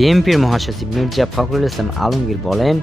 বিএনপির মহাসচিব মির্জা ফখরুল ইসলাম আলমগীর বলেন,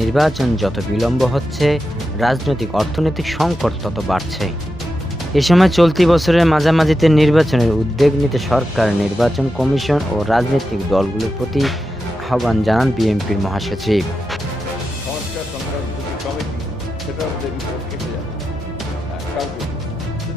নির্বাচন যত বিলম্ব হচ্ছে, রাজনৈতিক অর্থনৈতিক সংকট তত বাড়ছে। এ সময় চলতি বছরের মাঝামাঝিতে নির্বাচনের উদ্যোগ নিতে সরকার, নির্বাচন কমিশন ও রাজনৈতিক দলগুলোর প্রতি আহ্বান জানান বিএনপির মহাসচিব। কমিটি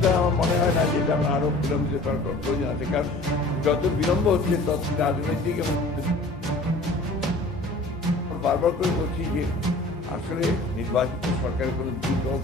সেটা আমার মনে হয় না যে এটা আমরা আরও বিলম্বিত করার কোনো প্রয়োজন আছে কারণ যত বিলম্ব হচ্ছে তত রাজনৈতিক এবং বারবার করে বলছি যে আসলে নির্বাচিত সরকারের কোনো দুর্দল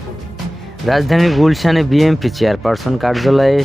রাজধানীর গুলশানে বিএমপি চেয়ারপারসন কার্যালয়ে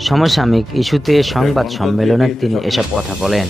সমসাময়িক ইস্যুতে সংবাদ সম্মেলনে তিনি এসব কথা বলেন।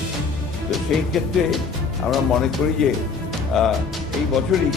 তো সেই ক্ষেত্রে আমরা মনে করি যে এই বছরই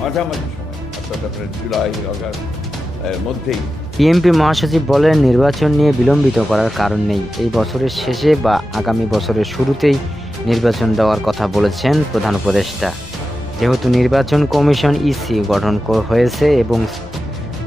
মাঝামাঝি সময় অর্থাৎ আপনার জুলাই অগাস্ট মধ্যেই। বিএনপি মহাসচিব বলেন, নির্বাচন নিয়ে বিলম্বিত করার কারণ নেই। এই বছরের শেষে বা আগামী বছরের শুরুতেই নির্বাচন দেওয়ার কথা বলেছেন প্রধান উপদেষ্টা। যেহেতু নির্বাচন কমিশন ইসি গঠন হয়েছে এবং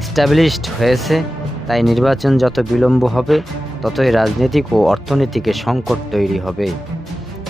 স্ট্যাবলিশড হয়েছে, তাই নির্বাচন যত বিলম্ব হবে, ততই রাজনৈতিক ও অর্থনীতিকে সংকট তৈরি হবে।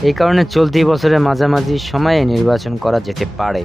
এই কারণে চলতি বছরের মাঝামাঝি সময়ে নির্বাচন করা যেতে পারে।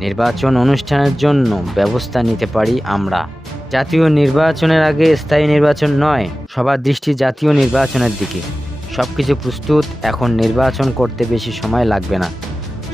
নির্বাচন অনুষ্ঠানের জন্য ব্যবস্থা নিতে পারি আমরা। জাতীয় নির্বাচনের আগে স্থায়ী নির্বাচন নয়, সবার দৃষ্টি জাতীয় নির্বাচনের দিকে। সব কিছু প্রস্তুত, এখন নির্বাচন করতে বেশি সময় লাগবে না।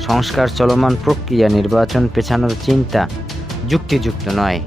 সংস্কার চলমান প্রক্রিয়া, নির্বাচন পেছানোর চিন্তা যুক্তিযুক্ত নয়।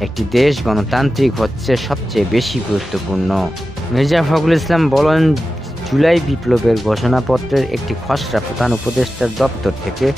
একটি দেশ গণতান্ত্রিক হচ্ছে সবচেয়ে বেশি গুরুত্বপূর্ণ। মির্জা ফখরুল ইসলাম বলেন, জুলাই বিপ্লবের ঘোষণাপত্রের একটি খসড়া প্রধান উপদেষ্টার দপ্তর থেকে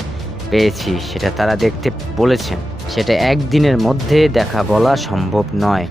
পেয়েছি, সেটা তারা দেখতে বলেছেন। সেটা একদিনের মধ্যে দেখা বলা সম্ভব নয়।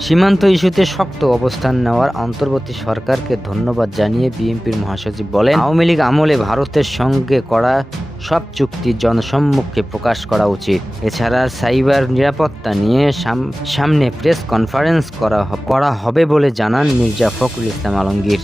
সীমান্ত ইস্যুতে শক্ত অবস্থান নেওয়ার অন্তর্বর্তী সরকারকে ধন্যবাদ জানিয়ে বিএনপির মহাসচিব বলেন, আওয়ামী লীগ আমলে ভারতের সঙ্গে করা সব চুক্তি জনসম্মুখে প্রকাশ করা উচিত। এছাড়া সাইবার নিরাপত্তা নিয়ে সাম- সামনে প্রেস কনফারেন্স করা করা হবে বলে জানান মির্জা ফখরুল ইসলাম আলমগীর।